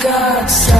got some